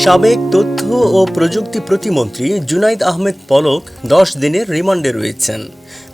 সাবেক তথ্য ও প্রযুক্তি প্রতিমন্ত্রী জুনাইদ আহমেদ পলক দশ দিনের রিমান্ডে রয়েছেন।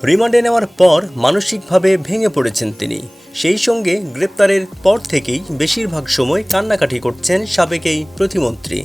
রিমান্ডে নেওয়ার পর মানসিকভাবে ভেঙে পড়েছেন তিনি। সেই সঙ্গে গ্রেপ্তারের পর থেকেই বেশিরভাগ সময় কান্নাকাটি করছেন সাবেক এই প্রতিমন্ত্রী।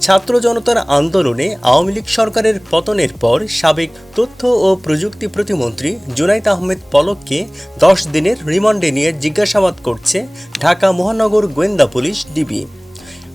ছাত্র জনতার আন্দোলনে আওয়ামী লীগ সরকারের পতনের পর সাবেক তথ্য ও প্রযুক্তি প্রতিমন্ত্রী জুনাইদ আহমেদ পলককে দশ দিনের রিমান্ডে নিয়ে জিজ্ঞাসাবাদ করছে ঢাকা মহানগর গোয়েন্দা পুলিশ ডিবি।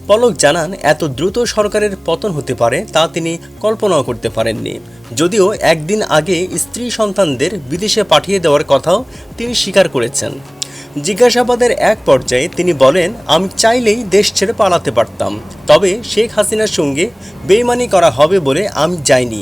পলক জানান, এত দ্রুত সরকারের পতন হতে পারে তা তিনি কল্পনাও করতে পারেননি। যদিও একদিন আগে স্ত্রী সন্তানদের বিদেশে পাঠিয়ে দেওয়ার কথাও তিনি স্বীকার করেছেন। জিজ্ঞাসাবাদের এক পর্যায়ে তিনি বলেন, আমি চাইলেই দেশ ছেড়ে পালাতে পারতাম, তবে শেখ হাসিনার সঙ্গে বেইমানি করা হবে বলে আমি যাইনি।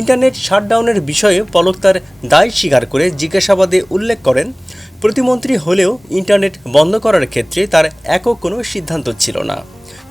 ইন্টারনেট শাটডাউনের বিষয়ে পলক তার দায় স্বীকার করে জিজ্ঞাসাবাদে উল্লেখ করেন, প্রতিমন্ত্রী হলেও ইন্টারনেট বন্ধ করার ক্ষেত্রে তার একক কোনো সিদ্ধান্ত ছিল না।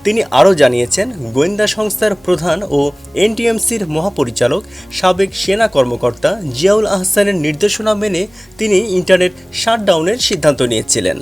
তিনি আরও জানিয়েছেন, গোয়েন্দা সংস্থার প্রধান ও এনটিএমসির মহাপরিচালক, সাবেক সেনা কর্মকর্তা জিয়াউল আহসানের নির্দেশনা মেনে তিনি ইন্টারনেট শাটডাউনের সিদ্ধান্ত নিয়েছিলেন।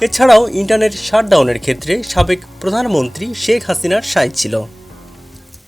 এছাড়াও ইন্টারনেট শাটডাউনের ক্ষেত্রে সাবেক প্রধানমন্ত্রী শেখ হাসিনার সায় ছিল।